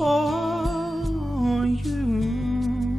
for you.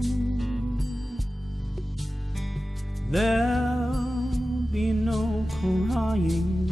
There'll be no crying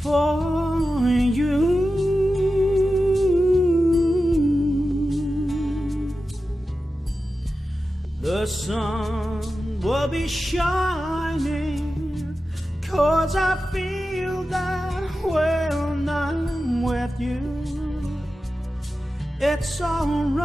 for you. The sun will be shining, cause I feel that you, it's alright.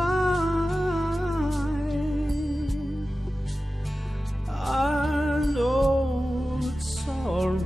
I know it's alright.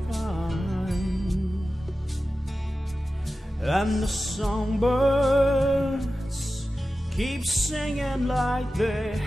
And the songbirds keep singing like they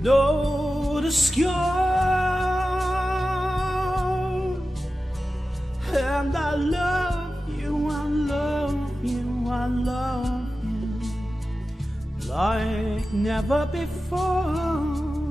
know the sky. Like never before.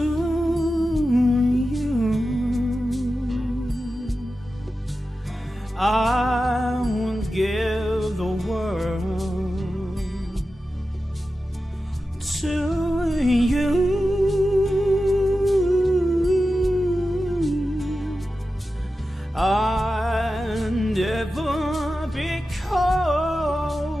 Never be cold,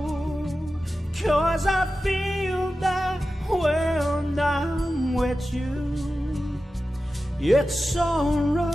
cause I feel that when I'm with you, it's alright.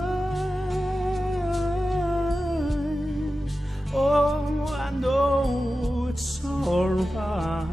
Oh, I know it's alright.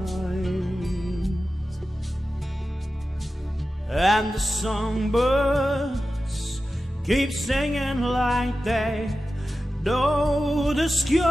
And the songbirds keep singing like they the sky.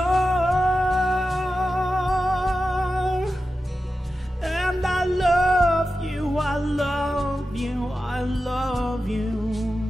And I love you, I love you, I love you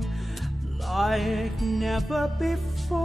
like never before,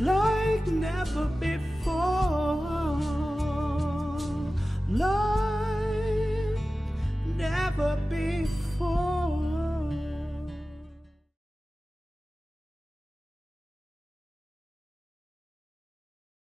like never before.